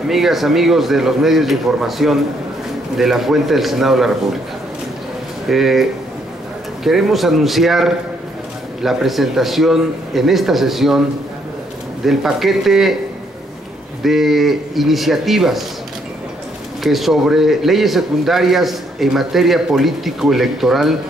Amigas, amigos de los medios de información de la fuente del Senado de la República. Eh, queremos anunciar la presentación en esta sesión del paquete de iniciativas que sobre leyes secundarias en materia político-electoral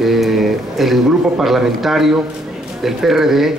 eh, el grupo parlamentario del PRD,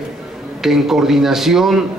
que en coordinación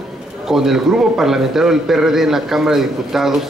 con el grupo parlamentario del PRD en la Cámara de Diputados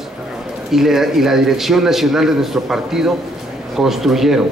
y la, Dirección Nacional de nuestro partido construyeron.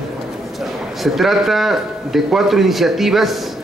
Se trata de cuatro iniciativas,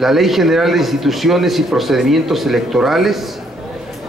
la Ley General de Instituciones y Procedimientos Electorales,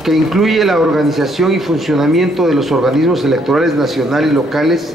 que incluye la organización y funcionamiento de los organismos electorales nacionales y locales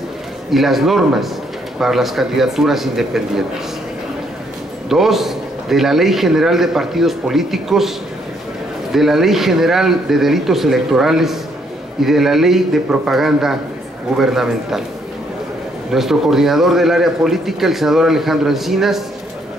y las normas para las candidaturas independientes. Dos, de la Ley General de Partidos Políticos, de la Ley General de Delitos Electorales y de la Ley de Propaganda Gubernamental. Nuestro coordinador del área política, el senador Alejandro Encinas,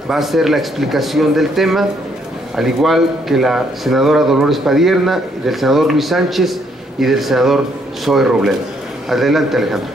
va a hacer la explicación del tema, al igual que la senadora Dolores Padierna, del senador Luis Sánchez y del senador Zoe Robledo. Adelante, Alejandro.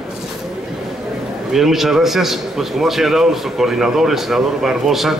Bien, muchas gracias. Pues como ha señalado nuestro coordinador, el senador Barbosa,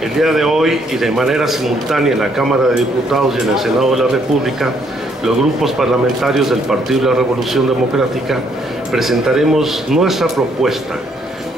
el día de hoy y de manera simultánea en la Cámara de Diputados y en el Senado de la República, los grupos parlamentarios del Partido de la Revolución Democrática presentaremos nuestra propuesta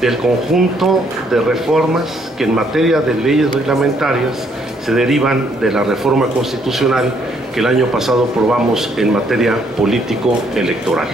del conjunto de reformas que en materia de leyes reglamentarias se derivan de la reforma constitucional que el año pasado aprobamos en materia político-electoral.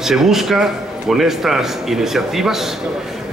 Se busca con estas iniciativas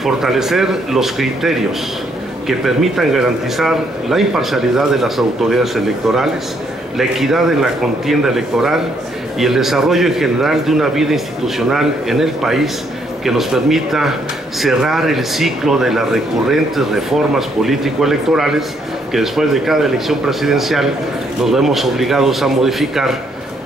fortalecer los criterios que permitan garantizar la imparcialidad de las autoridades electorales, la equidad en la contienda electoral y el desarrollo en general de una vida institucional en el país que nos permita cerrar el ciclo de las recurrentes reformas político-electorales que después de cada elección presidencial nos vemos obligados a modificar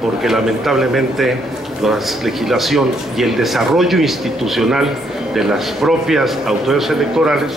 porque lamentablemente la legislación y el desarrollo institucional de las propias autoridades electorales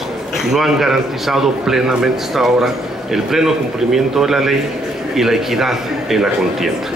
no han garantizado plenamente hasta ahora el pleno cumplimiento de la ley y la equidad en la contienda.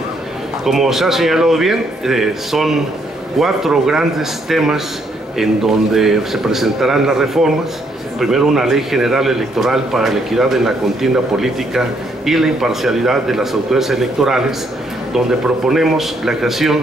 Como se ha señalado bien, eh, son cuatro grandes temas en donde se presentarán las reformas. Primero, una ley general electoral para la equidad en la contienda política y la imparcialidad de las autoridades electorales, donde proponemos la creación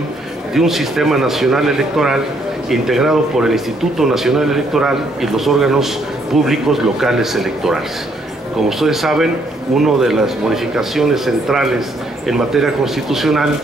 de un sistema nacional electoral integrado por el Instituto Nacional Electoral y los órganos públicos locales electorales. Como ustedes saben, una de las modificaciones centrales en materia constitucional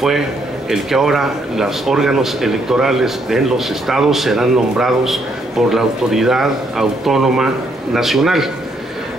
fue el que ahora los órganos electorales en los estados serán nombrados por la autoridad autónoma nacional.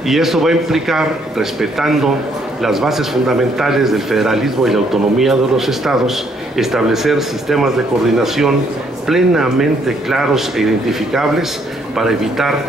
Y esto va a implicar, respetando las bases fundamentales del federalismo y la autonomía de los estados, establecer sistemas de coordinación plenamente claros e identificables para evitar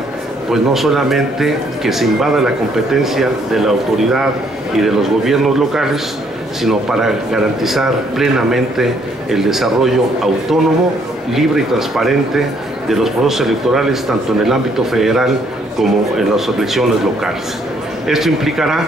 pues no solamente que se invada la competencia de la autoridad y de los gobiernos locales, sino para garantizar plenamente el desarrollo autónomo, libre y transparente de los procesos electorales tanto en el ámbito federal como en las elecciones locales. Esto implicará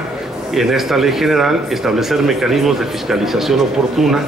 en esta ley general establecer mecanismos de fiscalización oportuna,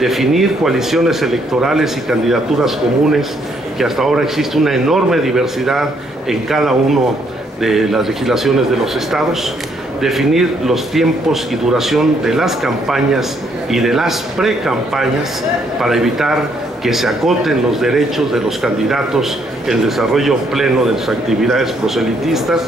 definir coaliciones electorales y candidaturas comunes, que hasta ahora existe una enorme diversidad en cada uno de las legislaciones de los estados, definir los tiempos y duración de las campañas y de las precampañas para evitar que se acoten los derechos de los candidatos, el desarrollo pleno de sus actividades proselitistas,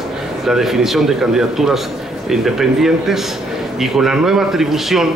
la definición de candidaturas independientes y con la nueva atribución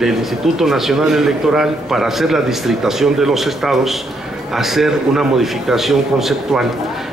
del Instituto Nacional Electoral para hacer la distritación de los estados, hacer una modificación conceptual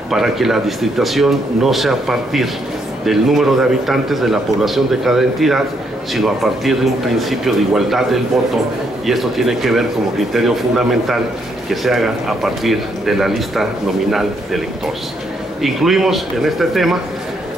para que la distritación no sea a partir del número de habitantes de la población de cada entidad, sino a partir de un principio de igualdad del voto y esto tiene que ver como criterio fundamental que se haga a partir de la lista nominal de electores. Incluimos en este tema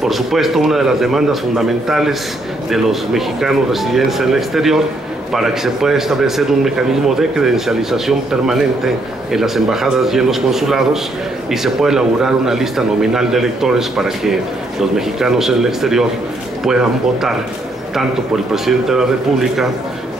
por supuesto, una de las demandas fundamentales de los mexicanos residentes en el exterior para que se pueda establecer un mecanismo de credencialización permanente en las embajadas y en los consulados y se pueda elaborar una lista nominal de electores para que los mexicanos en el exterior puedan votar tanto por el presidente de la República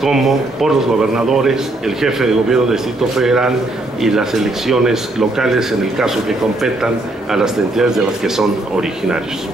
como por los gobernadores, el jefe de gobierno del Distrito Federal y las elecciones locales en el caso que competan a las entidades de las que son originarios.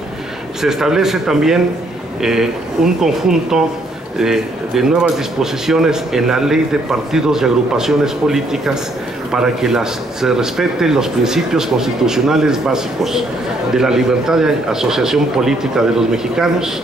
Se establece también eh, un conjunto de, nuevas disposiciones en la ley de partidos y agrupaciones políticas para que las, se respeten los principios constitucionales básicos de la libertad de asociación política de los mexicanos,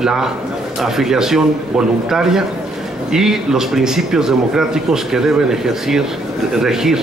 la afiliación voluntaria y los principios democráticos que deben ejercer, regir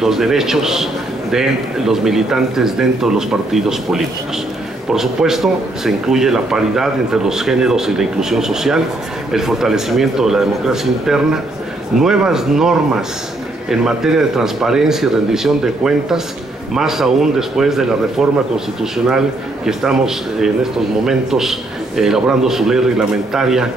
los derechos de los militantes dentro de los partidos políticos. Por supuesto, se incluye la paridad entre los géneros y la inclusión social, el fortalecimiento de la democracia interna, nuevas normas en materia de transparencia y rendición de cuentas, más aún después de la reforma constitucional que estamos en estos momentos elaborando su ley reglamentaria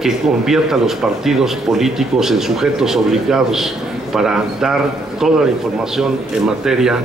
que convierta a los partidos políticos en sujetos obligados para dar toda la información en materia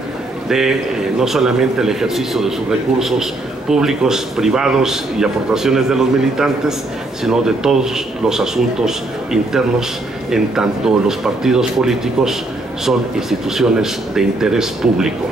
de eh, no solamente el ejercicio de sus recursos públicos, privados y aportaciones de los militantes, sino de todos los asuntos internos, en tanto los partidos políticos son instituciones de interés público.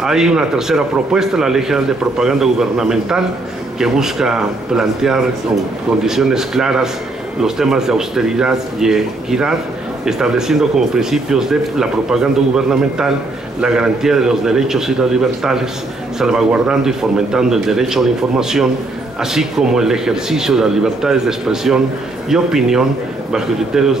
Hay una tercera propuesta, la Ley General de Propaganda Gubernamental, que busca plantear con condiciones claras los temas de austeridad y equidad estableciendo como principios de la propaganda gubernamental la garantía de los derechos y las libertades, salvaguardando y fomentando el derecho a la información, así como el ejercicio de las libertades de expresión y opinión bajo criterios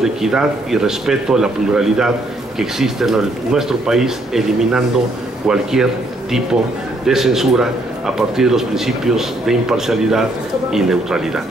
de equidad y respeto a la pluralidad que existe en nuestro país, eliminando cualquier tipo de censura a partir de los principios de imparcialidad y neutralidad.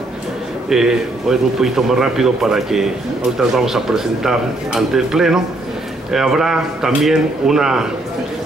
Eh, voy un poquito más rápido para que ahorita vamos a presentar ante el Pleno. Eh, habrá también una,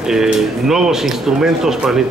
eh, nuevos instrumentos para la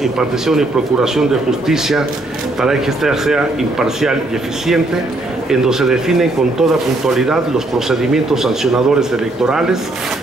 impartición y procuración de justicia para que ésta sea imparcial y eficiente, en donde se definen con toda puntualidad los procedimientos sancionadores electorales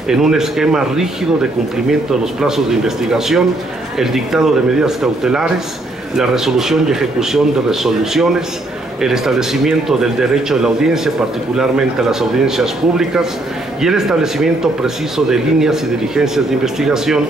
en un esquema rígido de cumplimiento de los plazos de investigación, el dictado de medidas cautelares, la resolución y ejecución de resoluciones, el establecimiento del derecho de la audiencia, particularmente a las audiencias públicas, y el establecimiento preciso de líneas y diligencias de investigación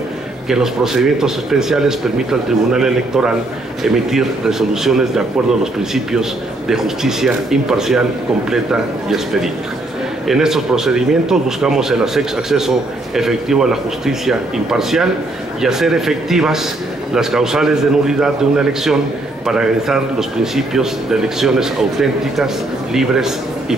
que los procedimientos especiales permita al Tribunal Electoral emitir resoluciones de acuerdo a los principios de justicia imparcial, completa y expedita. En estos procedimientos buscamos el acceso efectivo a la justicia imparcial y hacer efectivas las causales de nulidad de una elección para garantizar los principios de elecciones auténticas, libres y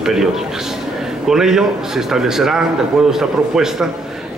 periódicas. Con ello se establecerá, de acuerdo a esta propuesta,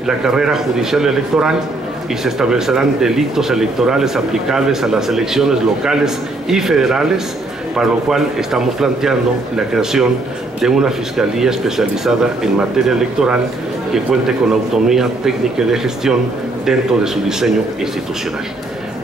la carrera judicial electoral y se establecerán delitos electorales aplicables a las elecciones locales y federales, para lo cual estamos planteando la creación de una fiscalía especializada en materia electoral que cuente con autonomía técnica y de gestión dentro de su diseño institucional.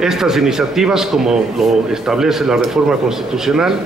Estas iniciativas, como lo establece la reforma constitucional,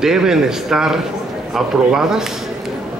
deben estar aprobadas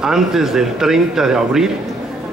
antes del 30 de abril,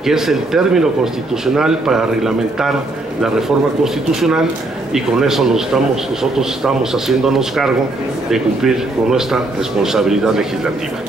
que es el término constitucional para reglamentar la reforma constitucional y con eso nosotros estamos haciéndonos cargo de cumplir con nuestra responsabilidad legislativa.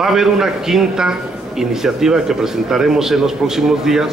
Va a haber una quinta iniciativa que presentaremos en los próximos días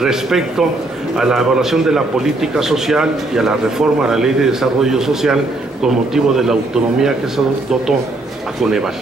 respecto a la evaluación de la política social y a la reforma a la Ley de Desarrollo Social con motivo de la autonomía que se dotó a Coneval,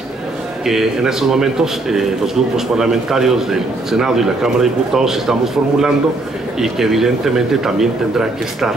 que en estos momentos eh, los grupos parlamentarios del Senado y la Cámara de Diputados estamos formulando y que evidentemente también tendrá que estar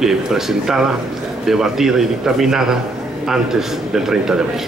eh, presentada, debatida y dictaminada antes del 30 de abril.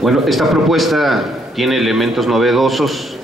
Bueno, esta propuesta tiene elementos novedosos,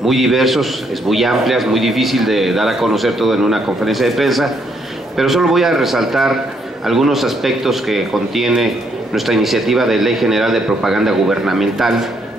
muy diversos, es muy amplia, es muy difícil de dar a conocer todo en una conferencia de prensa, pero solo voy a resaltar algunos aspectos que contiene nuestra iniciativa de Ley General de Propaganda Gubernamental,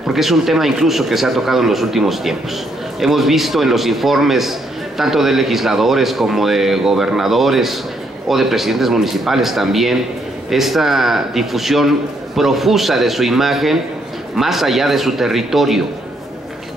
porque es un tema incluso que se ha tocado en los últimos tiempos. Hemos visto en los informes tanto de legisladores como de gobernadores o de presidentes municipales también, esta difusión profusa de su imagen más allá de su territorio,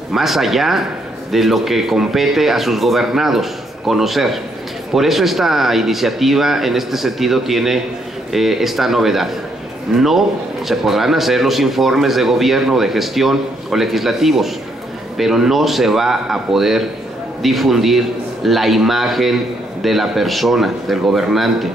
más allá de lo que compete a sus gobernados conocer. Por eso esta iniciativa en este sentido tiene eh, esta novedad. No se podrán hacer los informes de gobierno, de gestión o legislativos, pero no se va a poder difundir la imagen de la persona, del gobernante.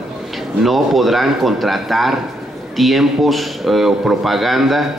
No podrán contratar tiempos eh, o propaganda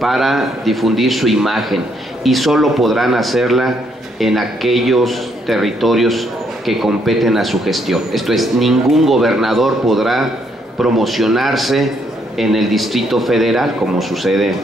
para difundir su imagen y solo podrán hacerla en aquellos territorios que competen a su gestión. Esto es, ningún gobernador podrá promocionarse en el Distrito Federal, como sucede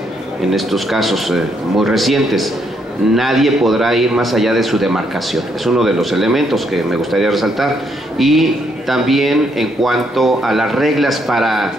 en estos casos eh, muy recientes. Nadie podrá ir más allá de su demarcación. Es uno de los elementos que me gustaría resaltar. Y también en cuanto a las reglas para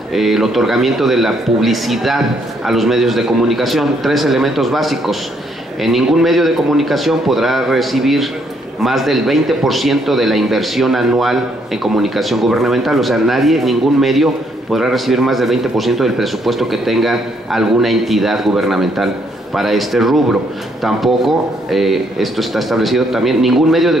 eh, el otorgamiento de la publicidad a los medios de comunicación. Tres elementos básicos. En ningún medio de comunicación podrá recibir más del 20% de la inversión anual en comunicación gubernamental. O sea, nadie, ningún medio podrá recibir más del 20% del presupuesto que tenga alguna entidad gubernamental para este rubro. Tampoco, eh, esto está establecido también, ningún medio de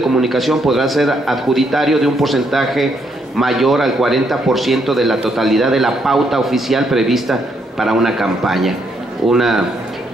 comunicación podrá ser adjuditario de un porcentaje mayor al 40% de la totalidad de la pauta oficial prevista para una campaña. Una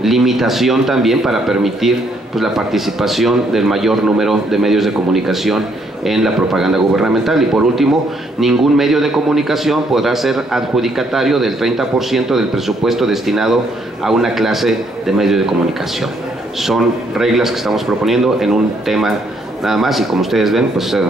limitación también para permitir pues, la participación del mayor número de medios de comunicación en la propaganda gubernamental. Y por último, ningún medio de comunicación podrá ser adjudicatario del 30% del presupuesto destinado a una clase de medios de comunicación. Son reglas que estamos proponiendo en un tema nada más y como ustedes ven, pues eh,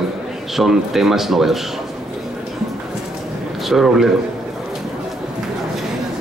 son temas novedosos. Señor Obledo.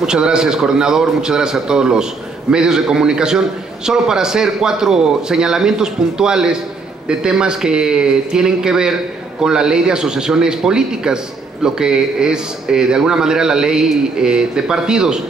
Muchas gracias, coordinador. Muchas gracias a todos los medios de comunicación. Solo para hacer cuatro señalamientos puntuales de temas que tienen que ver con la ley de asociaciones políticas, lo que es eh, de alguna manera la ley eh, de partidos.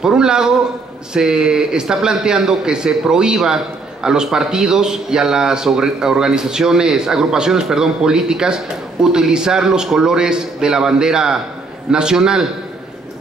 Por un lado, se está planteando que se prohíba a los partidos y a las organizaciones, agrupaciones, perdón, políticas utilizar los colores de la bandera nacional.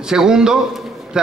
Segundo,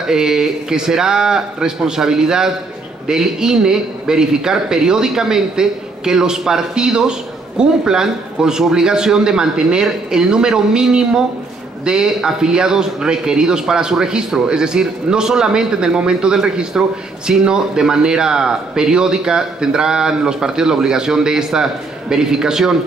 eh, que será responsabilidad del INE verificar periódicamente que los partidos cumplan con su obligación de mantener el número mínimo de afiliados requeridos para su registro, es decir, no solamente en el momento del registro, sino de manera periódica tendrán los partidos la obligación de esta verificación.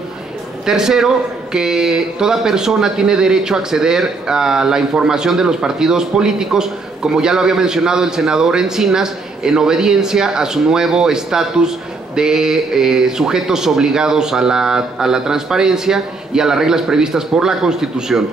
Tercero, que toda persona tiene derecho a acceder a la información de los partidos políticos, como ya lo había mencionado el senador Encinas, en obediencia a su nuevo estatus de eh, sujetos obligados a la, transparencia y a las reglas previstas por la Constitución.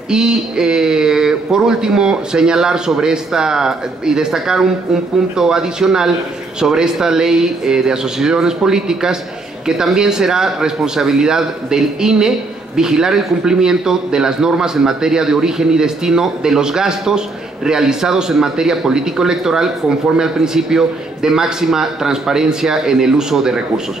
Y eh, por último, señalar sobre esta y destacar un, punto adicional sobre esta ley eh, de asociaciones políticas que también será responsabilidad del INE vigilar el cumplimiento de las normas en materia de origen y destino de los gastos realizados en materia político-electoral conforme al principio de máxima transparencia en el uso de recursos.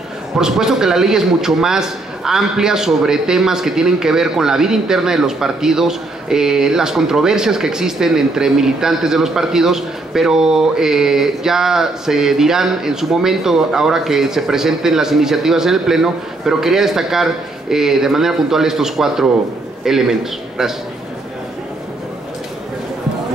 Por supuesto que la ley es mucho más amplia sobre temas que tienen que ver con la vida interna de los partidos, eh, las controversias que existen entre militantes de los partidos, pero eh, ya se dirán en su momento, ahora que se presenten las iniciativas en el Pleno, pero quería destacar eh, de manera puntual estos cuatro elementos. Gracias.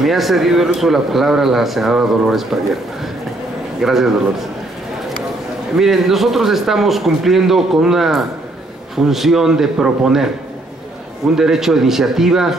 Me ha cedido el uso de la palabra la senadora Dolores Padierna. Gracias, Dolores. Miren, nosotros estamos cumpliendo con una función de proponer un derecho de iniciativa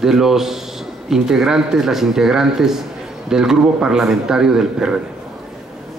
de los integrantes, las integrantes del grupo parlamentario del PRD.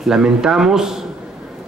Lamentamos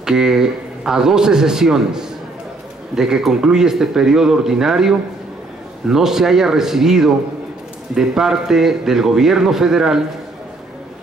que a 12 sesiones de que concluye este periodo ordinario no se haya recibido de parte del gobierno federal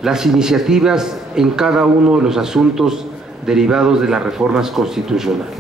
las iniciativas en cada uno de los asuntos derivados de las reformas constitucionales.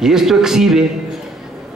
Y esto exhibe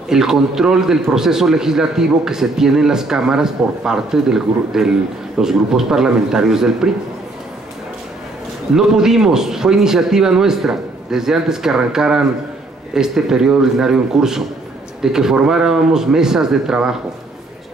el control del proceso legislativo que se tiene en las cámaras por parte de los grupos parlamentarios del PRI. No pudimos, fue iniciativa nuestra, desde antes que arrancaran este periodo ordinario en curso, de que formáramos mesas de trabajo.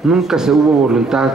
Nunca se hubo voluntad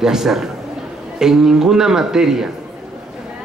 de hacerlo, en ninguna materia.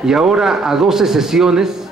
Y ahora a 12 sesiones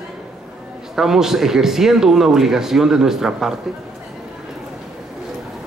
estamos ejerciendo una obligación de nuestra parte,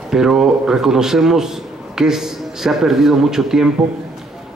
pero reconocemos que se ha perdido mucho tiempo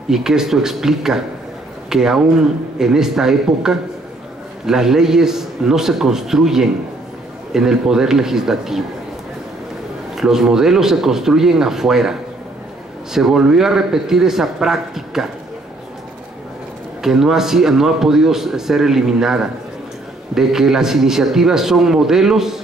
y que esto explica que aún en esta época las leyes no se construyen en el poder legislativo. Los modelos se construyen afuera. Se volvió a repetir esa práctica que no ha, no ha podido ser eliminada, de que las iniciativas son modelos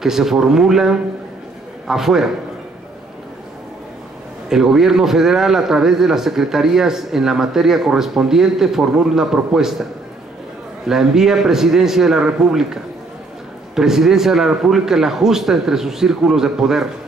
que se formulan afuera. El gobierno federal, a través de las secretarías en la materia correspondiente, formula una propuesta, la envía a Presidencia de la República. Presidencia de la República la ajusta entre sus círculos de poder.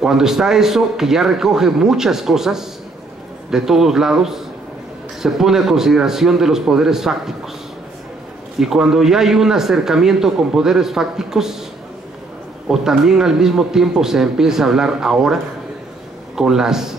Cuando está eso, que ya recoge muchas cosas de todos lados, se pone a consideración de los poderes fácticos. Y cuando ya hay un acercamiento con poderes fácticos, o también al mismo tiempo se empieza a hablar ahora con las,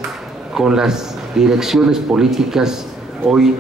con las direcciones políticas hoy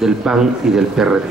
del PAN y del PRD.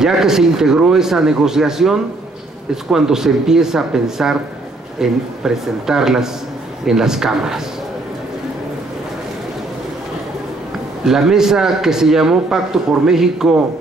Ya que se integró esa negociación, es cuando se empieza a pensar en presentarlas en las cámaras. La mesa que se llamó Pacto por México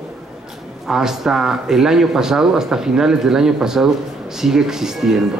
hasta el año pasado, hasta finales del año pasado, sigue existiendo.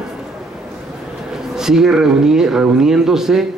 Sigue reuniéndose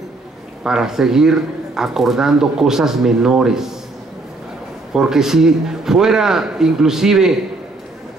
para seguir acordando cosas menores. Porque si fuera inclusive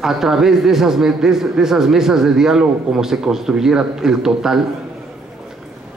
a través de esas, de esas mesas de diálogo como se construyera el total,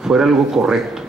fuera algo correcto.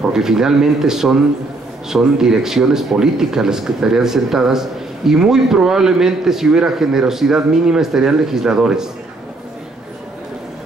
Porque finalmente son son direcciones políticas las que estarían sentadas y muy probablemente si hubiera generosidad mínima estarían legisladores.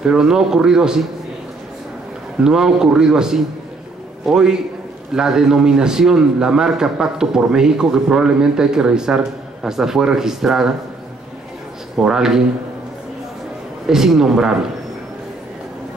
Pero no ha ocurrido así. No ha ocurrido así. Hoy la denominación, la marca Pacto por México, que probablemente hay que revisar hasta fue registrada por alguien, es innombrable.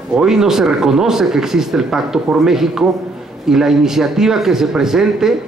Hoy no se reconoce que existe el Pacto por México y la iniciativa que se presente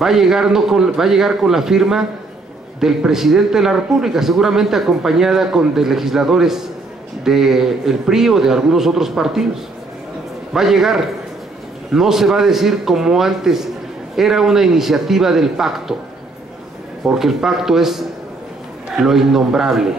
va a llegar, no con, va a llegar con la firma del presidente de la República, seguramente acompañada con de legisladores del PRI o de algunos otros partidos. Va a llegar, no se va a decir como antes, era una iniciativa del pacto, porque el pacto es lo innombrable.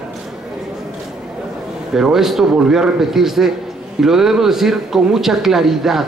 Pero esto volvió a repetirse y lo debemos decir con mucha claridad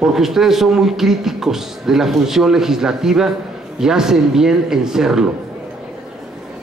porque ustedes son muy críticos de la función legislativa y hacen bien en serlo.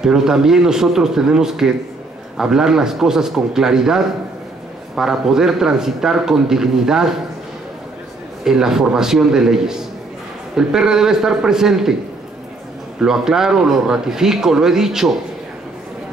Pero también nosotros tenemos que hablar las cosas con claridad para poder transitar con dignidad en la formación de leyes. El PR debe estar presente, lo aclaro, lo ratifico, lo he dicho.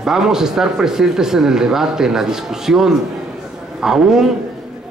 Vamos a estar presentes en el debate, en la discusión, aún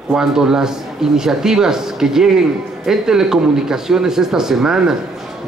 cuando las iniciativas que lleguen en telecomunicaciones esta semana,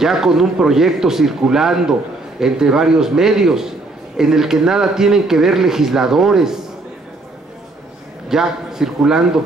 ya con un proyecto circulando entre varios medios, en el que nada tienen que ver legisladores, ya circulando,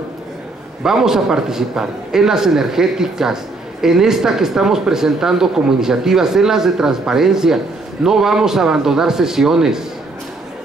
vamos a participar en las energéticas, en esta que estamos presentando como iniciativas, en las de transparencia, no vamos a abandonar sesiones,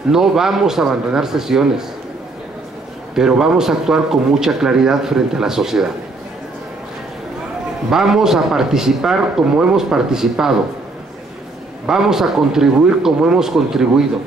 no vamos a abandonar sesiones pero vamos a actuar con mucha claridad frente a la sociedad. Vamos a participar como hemos participado. Vamos a contribuir como hemos contribuido,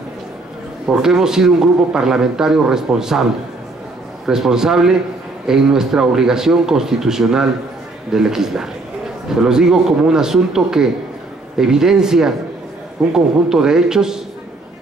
porque hemos sido un grupo parlamentario responsable, responsable en nuestra obligación constitucional de legislar. Se los digo como un asunto que evidencia un conjunto de hechos,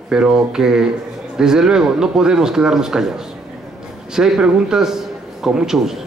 pero que desde luego no podemos quedarnos callados. Si hay preguntas, con mucho gusto.